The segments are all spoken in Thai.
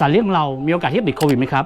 สัตว์เลี้ยงของเรามีโอกาสที่จะติดโควิดไหมครับ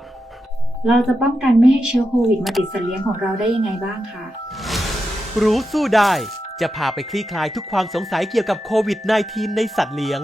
เราจะป้องกันไม่ให้เชื้อโควิดมาติดสัตว์เลี้ยงของเราได้ยังไงบ้างคะ รู้สู้ได้ จะพาไปคลี่คลายทุกความสงสัยเกี่ยวกับโควิด -19 ในสัตว์เลี้ยง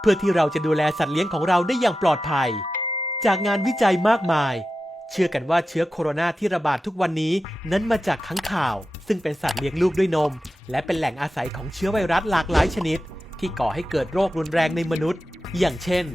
เพื่อที่เราจะดูแลสัตว์เลี้ยงของเราได้อย่างปลอดภัย จากงานวิจัยมากมาย เชื่อกันว่าเชื้อโคโรนาที่ระบาดทุกวันนี้นั้นมาจากค้างข่าว ซึ่งเป็นสัตว์เลี้ยงลูกด้วยนม และเป็นแหล่งอาศัยของเชื้อไวรัสหลากหลายชนิด ที่ก่อให้เกิดโรครุนแรงในมนุษย์ อย่างเช่น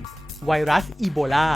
ไวรัสอีโบลา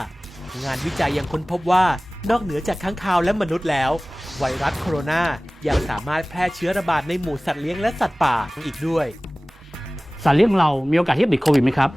งานวิจัยยังค้นพบว่านอกเหนือจากค้างคาวและมนุษย์แล้ว ไวรัสโคโรนายังสามารถแพร่เชื้อระบาดในหมู่สัตว์เลี้ยงและสัตว์ป่าอีกด้วย สัตว์เลี้ยงของเรามีโอกาสที่จะติดโควิดไหมครับ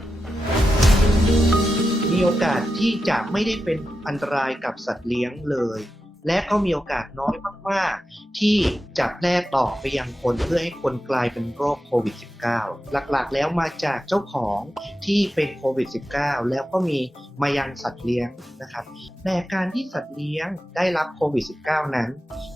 มีโอกาสที่จะไม่ได้เป็นอันตรายกับสัตว์เลี้ยงเลย และก็มีโอกาสน้อยมากๆ ที่จะแพร่ต่อไปยังคนเพื่อให้คนกลายเป็นโรคโควิด -19 หลักๆ แล้วมาจากเจ้าของที่เป็นโควิด -19 แล้วก็มีมายังสัตว์เลี้ยงนะครับแต่การที่สัตว์เลี้ยงได้รับโควิด -19 นั้น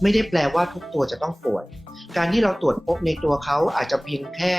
ไม่ได้แปลว่าทุกตัวจะต้องป่วย การที่เราตรวจพบในตัวเขาอาจจะเพียงแค่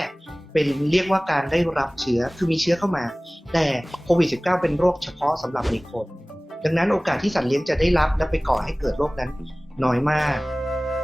เป็นเรียกว่าการได้รับเชื้อคือมีเชื้อเข้ามา แต่โควิด -19 เป็นโรคเฉพาะสำหรับในคน ดังนั้นโอกาสที่สัตว์เลี้ยงจะได้รับและไปก่อให้เกิดโรคนั้นน้อยมาก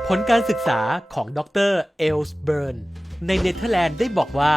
ผลการศึกษาของดรเอลส์เบิร์นในเนเธอร์แลนด์ได้บอกว่า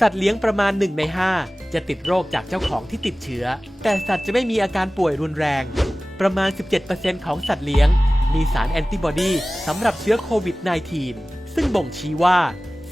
สัตว์เลี้ยงประมาณ 1 ใน 5 จะติดโรคจากเจ้าของที่ติดเชื้อ แต่สัตว์จะไม่มีอาการป่วยรุนแรง ประมาณ 17%ของสัตว์เลี้ยง มีสารแอนติบอดีสำหรับเชื้อโควิด -19 ซึ่งบ่งชี้ว่า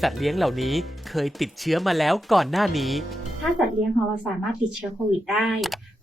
สัตว์เลี้ยงเหล่านี้เคยติดเชื้อมาแล้วก่อนหน้านี้ ถ้าสัตว์เลี้ยงของเราสามารถติดเชื้อโควิดได้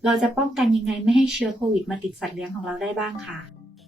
เราจะป้องกันยังไงไม่ให้เชื้อโควิดมาติดสัตว์เลี้ยงของเราได้บ้างคะ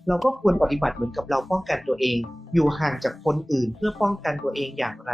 เราก็ควรปฏิบัติเหมือนกับเราป้องกันตัวเอง อยู่ห่างจากคนอื่นเพื่อป้องกันตัวเองอย่างไร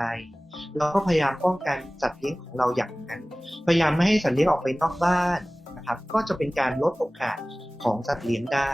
เราก็พยายามป้องกันสัตว์เลี้ยงของเราอย่างนั้น พยายามไม่ให้สัตว์เลี้ยงออกไปนอกบ้านนะครับ ก็จะเป็นการลดโอกาสของสัตว์เลี้ยงได้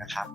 นะครับ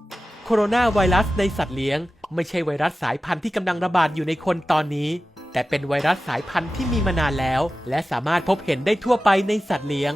โคโรนาไวรัสในสัตว์เลี้ยง ไม่ใช่ไวรัสสายพันธุ์ที่กำลังระบาดอยู่ในคนตอนนี้ แต่เป็นไวรัสสายพันธุ์ที่มีมานานแล้ว และสามารถพบเห็นได้ทั่วไปในสัตว์เลี้ยง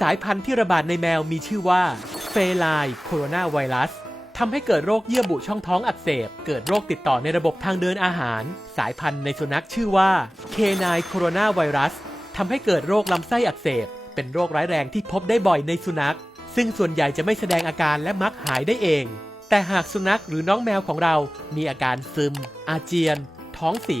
สายพันธุ์ที่ระบาดในแมวมีชื่อว่าเฟลายโคโรนาไวรัสทำให้เกิดโรคเยื่อบุช่องท้องอักเสบ เกิดโรคติดต่อในระบบทางเดินอาหาร สายพันธุ์ในสุนัขชื่อว่าเคนายโคโรนาไวรัสทำให้เกิดโรคลำไส้อักเสบ เป็นโรคร้ายแรงที่พบได้บ่อยในสุนัข ซึ่งส่วนใหญ่จะไม่แสดงอาการและมักหายได้เอง แต่หากสุนัขหรือน้องแมวของเรา มีอาการซึม อาเจียน ท้องเสี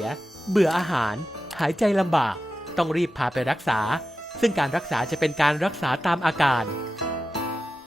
ย เบื่ออาหาร หายใจลำบาก ต้องรีบพาไปรักษา ซึ่งการรักษาจะเป็นการรักษาตามอาการ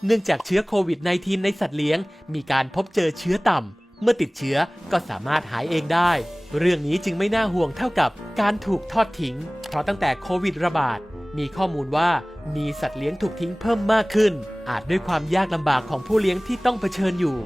เนื่องจากเชื้อโควิด -19 ในสัตว์เลี้ยง มีการพบเจอเชื้อต่ำ เมื่อติดเชื้อก็สามารถหายเองได้ เรื่องนี้จึงไม่น่าห่วงเท่ากับการถูกทอดทิ้ง เพราะตั้งแต่โควิดระบาด มีข้อมูลว่ามีสัตว์เลี้ยงถูกทิ้งเพิ่มมากขึ้น อาจด้วยความยากลำบากของผู้เลี้ยงที่ต้องเผชิญอยู่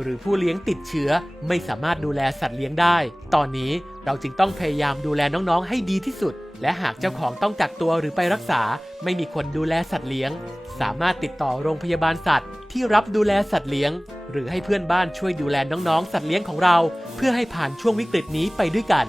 หรือผู้เลี้ยงติดเชื้อไม่สามารถดูแลสัตว์เลี้ยงได้ ตอนนี้เราจึงต้องพยายามดูแลน้องๆ ให้ดีที่สุด และหากเจ้าของต้องกักตัวหรือไปรักษา ไม่มีคนดูแลสัตว์เลี้ยง สามารถติดต่อโรงพยาบาลสัตว์ ที่รับดูแลสัตว์เลี้ยง หรือให้เพื่อนบ้านช่วยดูแลน้องๆ สัตว์เลี้ยงของเรา เพื่อให้ผ่านช่วงวิกฤตนี้ไปด้วยกัน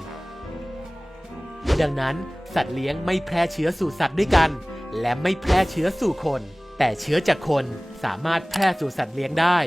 ดังนั้น สัตว์เลี้ยงไม่แพร่เชื้อสู่สัตว์ด้วยกัน และไม่แพร่เชื้อสู่คน แต่เชื้อจากคนสามารถแพร่สู่สัตว์เลี้ยงได้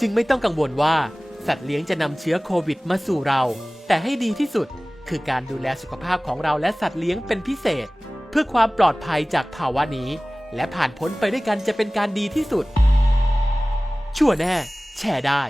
จึงไม่ต้องกังวลว่า สัตว์เลี้ยงจะนำเชื้อโควิดมาสู่เรา แต่ให้ดีที่สุด คือการดูแลสุขภาพของเราและสัตว์เลี้ยงเป็นพิเศษ เพื่อความปลอดภัยจากภาวะนี้ และผ่านพ้นไปด้วยกันจะเป็นการดีที่สุด ชั่วแน่ แชร์ได้